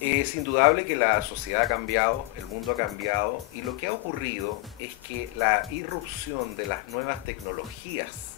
Es indudable que la sociedad ha cambiado, el mundo ha cambiado y lo que ha ocurrido es que la irrupción de las nuevas tecnologías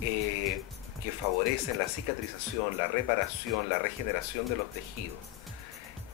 eh, que favorecen la cicatrización, la reparación, la regeneración de los tejidos,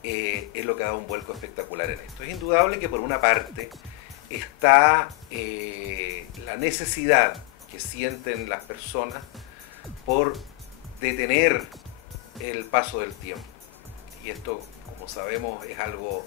eh, es lo que ha dado un vuelco espectacular en esto. Es indudable que por una parte está eh, la necesidad que sienten las personas por detener el paso del tiempo y esto, como sabemos, es algo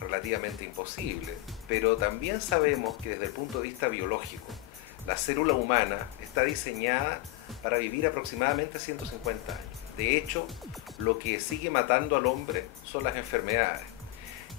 relativamente imposible, pero también sabemos que desde el punto de vista biológico, la célula humana está diseñada para vivir aproximadamente 150 años. De hecho, lo que sigue matando al hombre son las enfermedades.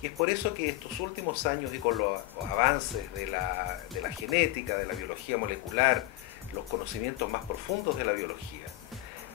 Y es por eso que estos últimos años y con los avances de la, genética, de la biología molecular, los conocimientos más profundos de la biología,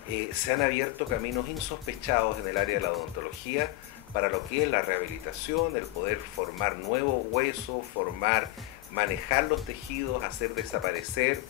eh, se han abierto caminos insospechados en el área de la odontología para lo que es la rehabilitación, el poder formar nuevos huesos, formar, manejar los tejidos, hacer desaparecer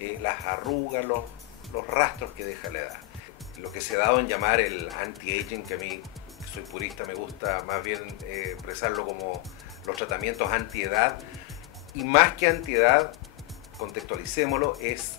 eh, las arrugas, los, los rastros que deja la edad. Lo que se ha dado en llamar el anti-aging, que a mí soy purista, me gusta más bien eh, expresarlo como los tratamientos anti-edad, y más que anti-edad, contextualicémoslo, es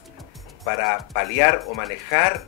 para paliar o manejar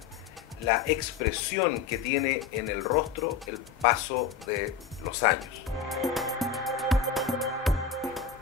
la expresión que tiene en el rostro el paso de los años.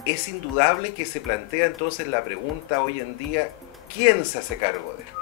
Es indudable que se plantea entonces la pregunta hoy en día, ¿quién se hace cargo de esto?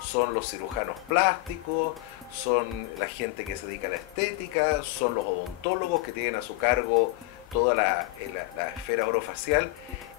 ¿Son los cirujanos plásticos? ¿Son la gente que se dedica a la estética? ¿Son los odontólogos que tienen a su cargo toda la, la esfera orofacial?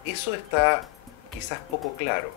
Eso está quizás poco claro,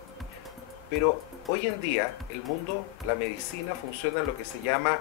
pero Hoy en día el mundo, la medicina funciona en lo que se llama,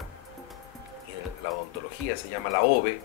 la odontología se llama la OVE,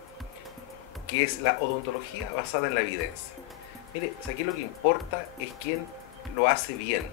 que es la odontología basada en la evidencia. Mire, aquí lo que importa es quién lo hace bien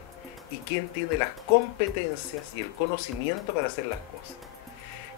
y quién tiene las competencias y el conocimiento para hacer las cosas.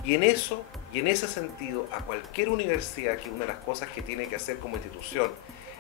Y en eso, y en ese sentido, a cualquier universidad que una de las cosas que tiene que hacer como institución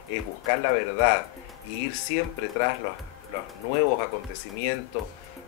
es buscar la verdad y ir siempre tras los los nuevos acontecimientos,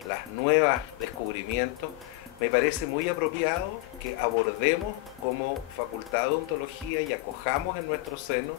los nuevos descubrimientos, me parece muy apropiado que abordemos como facultad de odontología y acojamos en nuestro seno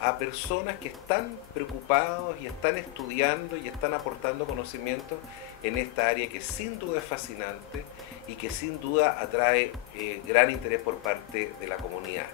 a personas que están preocupados y están estudiando y están aportando conocimientos en esta área que sin duda es fascinante y que sin duda atrae eh, gran interés por parte de la comunidad.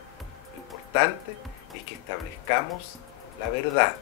Lo importante es que establezcamos la verdad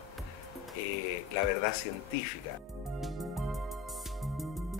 eh, la verdad científica.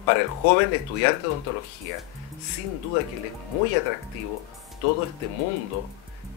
Para el joven estudiante de odontología, sin duda que le es muy atractivo todo este mundo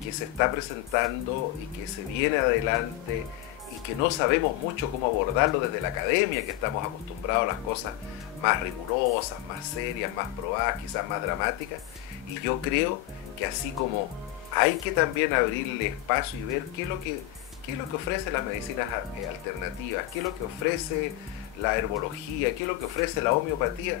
que se está presentando y que se viene adelante y que no sabemos mucho cómo abordarlo desde la academia, que estamos acostumbrados a las cosas más rigurosas, más serias, más probadas, quizás más dramáticas. Y yo creo que así como hay que también abrirle espacio y ver qué es lo que qué es lo que ofrece las medicinas eh, alternativas, qué es lo que ofrece la herbología, qué es lo que ofrece la homeopatía.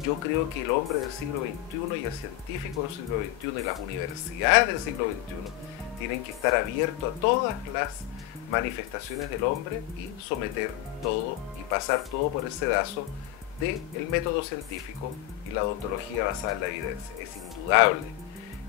Yo creo que el hombre del siglo XXI y el científico del siglo XXI y las universidades del siglo XXI tienen que estar abiertos a todas las manifestaciones del hombre y someter todo y pasar todo por el sedazo del método científico y la odontología basada en la evidencia. Es indudable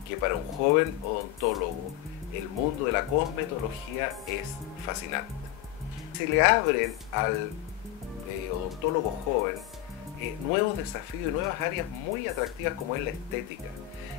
que para un joven odontólogo el mundo de la cosmetología es fascinante. Se le abren al eh, odontólogo joven eh, nuevos desafíos y nuevas áreas muy atractivas como es la estética.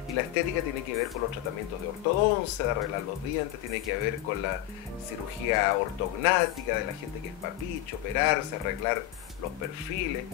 Y la estética tiene que ver con los tratamientos de ortodoncia, de arreglar los dientes, tiene que ver con la cirugía ortognática de la gente que es papicho, operarse, arreglar los perfiles,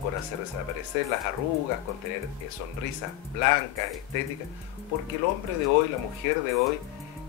con hacer desaparecer las arrugas, con tener eh, sonrisas blancas, estéticas, porque el hombre de hoy, la mujer de hoy,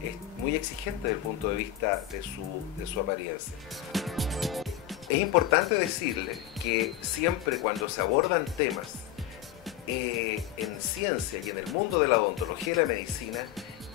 es muy exigente desde el punto de vista de su, de su apariencia. Es importante decirle que siempre cuando se abordan temas eh, en ciencia y en el mundo de la odontología y la medicina,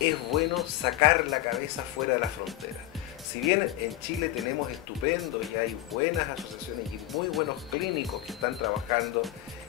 es bueno sacar la cabeza fuera de la frontera. Si bien en Chile tenemos estupendos y hay buenas asociaciones y muy buenos clínicos que están trabajando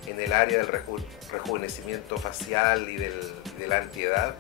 en el área del rejuvenecimiento facial y del, de la antiedad,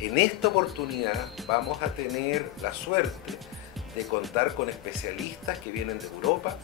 en esta oportunidad vamos a tener la suerte de contar con especialistas que vienen de Europa,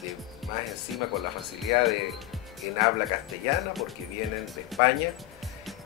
de más encima con la facilidad de, en habla castellana, porque vienen de España,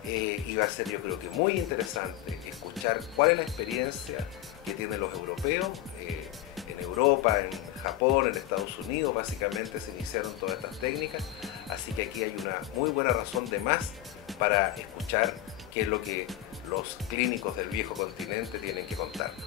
eh, y va a ser yo creo que muy interesante escuchar cuál es la experiencia que tienen los europeos. Eh, en Europa, en Japón, en Estados Unidos, básicamente se iniciaron todas estas técnicas, así que aquí hay una muy buena razón de más para escuchar qué es lo que los clínicos del viejo continente tienen que contarnos.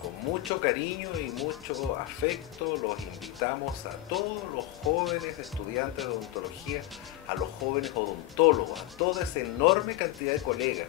Con mucho cariño y mucho afecto los invitamos a todos los jóvenes estudiantes de odontología, a los jóvenes odontólogos, a toda esa enorme cantidad de colegas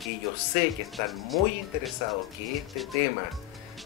que yo sé que están muy interesados que este tema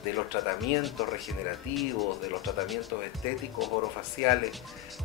de los tratamientos regenerativos, de los tratamientos estéticos orofaciales,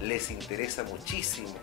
les interesa muchísimo.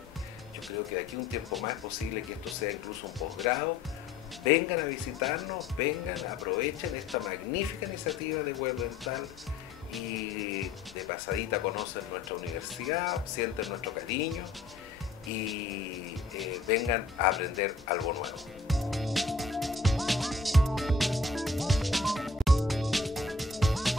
Yo creo que de aquí un tiempo más es posible que esto sea incluso un posgrado. Vengan a visitarnos, vengan, aprovechen esta magnífica iniciativa de Web Dental y de pasadita conocen nuestra universidad, sienten nuestro cariño y eh, vengan a aprender algo nuevo.